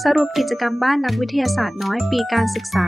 สรุปกิจกรรมบ้านนักวิทยาศาสตร์น้อยปีการศึกษา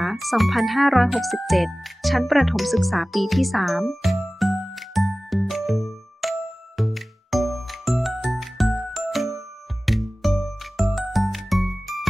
2567 ชั้นประถมศึกษาปีที่ 3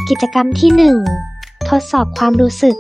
กิจกรรมที่ 1 ทดสอบความรู้สึก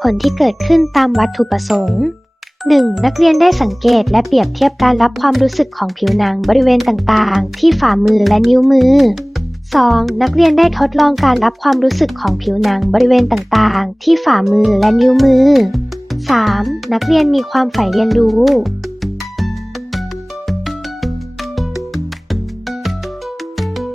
ผลที่เกิดขึ้นตามวัตถุประสงค์ 1. นักเรียนได้สังเกตและเปรียบเทียบการรับความรู้สึกของผิวหนังบริเวณต่างๆ ที่ฝ่ามือและนิ้วมือ 2. นักเรียนได้ทดลองการรับความรู้สึกของผิวหนังบริเวณต่างๆ ที่ฝ่ามือและนิ้วมือ 3. นักเรียนมีความใฝ่เรียนรู้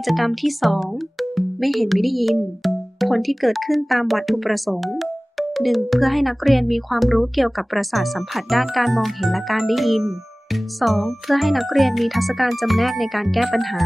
กิจกรรมที่ 2 ไม่เห็นไม่ได้ยิน ผลที่เกิดขึ้นตามวัตถุประสงค์ 1. เพื่อให้นักเรียนมีความรู้เกี่ยวกับประสาทสัมผัสด้านการมองเห็นและการได้ยิน 2. เพื่อให้นักเรียนมีทักษะการจำแนกในการแก้ปัญหา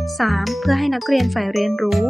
3. เพื่อให้นักเรียนใฝ่เรียนรู้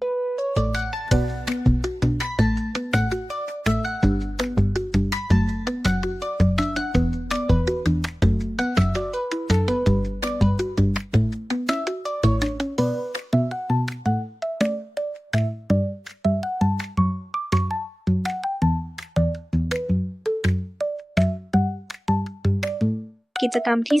กิจกรรมที่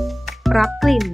3 รับกลิ่น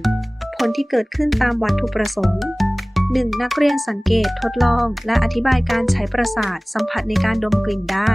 ผลที่เกิดขึ้นตามวัตถุประสงค์ 1. นักเรียนสังเกตทดลอง และอธิบายการใช้ประสาทสัมผัสในการดมกลิ่นได้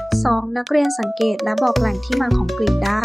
2. นักเรียนสังเกตและบอกแหล่งที่มาของกลิ่นได้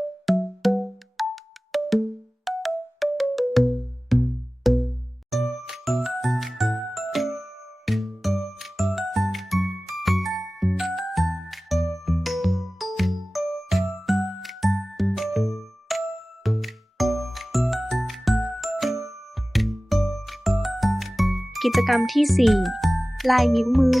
กิจกรรมที่ 4 ลายนิ้วมือ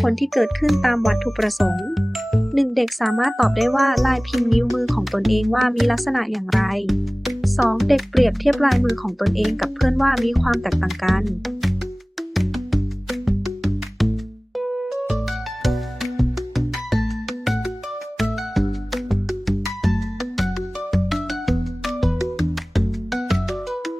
ผลที่เกิดขึ้นตามวัตถุประสงค์ 1. เด็กสามารถตอบได้ว่าลายพิมพ์นิ้วมือของตนเองว่ามีลักษณะอย่างไร 2. เด็กเปรียบเทียบลายมือของตนเองกับเพื่อนว่ามีความแตกต่างกัน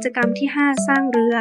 กิจกรรมที่ 5 สร้างเรือ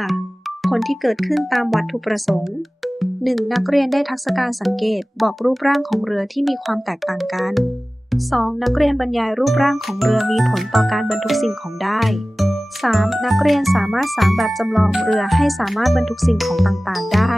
ผลที่เกิดขึ้นตามวัตถุประสงค์ 1. นักเรียนได้ทักษะการสังเกตบอกรูปร่างของเรือที่มีความแตกต่างกัน 2. นักเรียนบรรยายรูปร่างของเรือมีผลต่อการบรรทุกสิ่งของได้ 3. นักเรียนสามารถสร้างแบบจำลองเรือให้สามารถบรรทุกสิ่งของต่างๆ ได้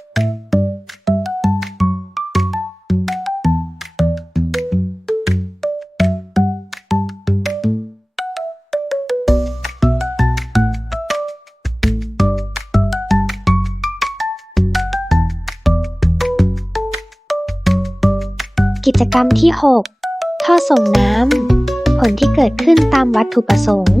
กิจกรรมที่ 6 ท่อส่งน้ำ ผลที่เกิดขึ้นตามวัตถุประสงค์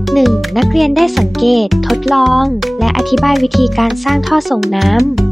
1. นักเรียนได้สังเกต ทดลอง และอธิบายวิธีการสร้างท่อส่งน้ำ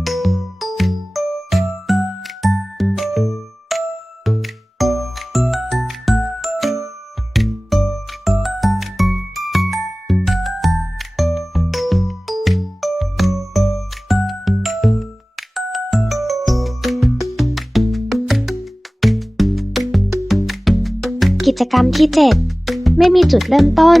จกรรมที่ 7 ไม่มีจุดเริ่มต้น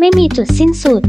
ไม่มีจุดสิ้นสุด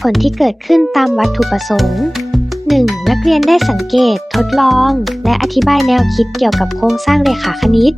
ผลที่เกิดขึ้นตามวัตถุประสงค์ 1. นักเรียนได้สังเกต ทดลอง และอธิบายแนวคิดเกี่ยวกับโครงสร้างเรขาคณิต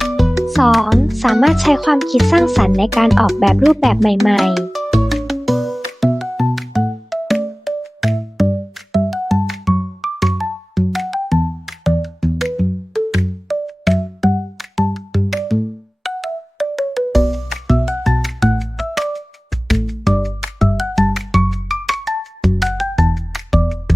2. สามารถใช้ความคิดสร้างสรรค์ในการออกแบบรูปแบบใหม่ ๆ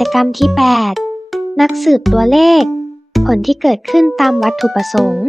จกรรมที่ 8 นักสืบตัวเลข ผลที่เกิดขึ้นตามวัตถุประสงค์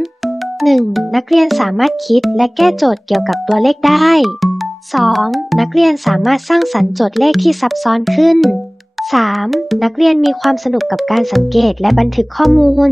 1. นักเรียนสามารถคิดและแก้โจทย์เกี่ยวกับตัวเลขได้ 2. นักเรียนสามารถสร้างสรรค์โจทย์เลขที่ซับซ้อนขึ้น 3. นักเรียนมีความสนุกกับการสังเกตและบันทึกข้อมูล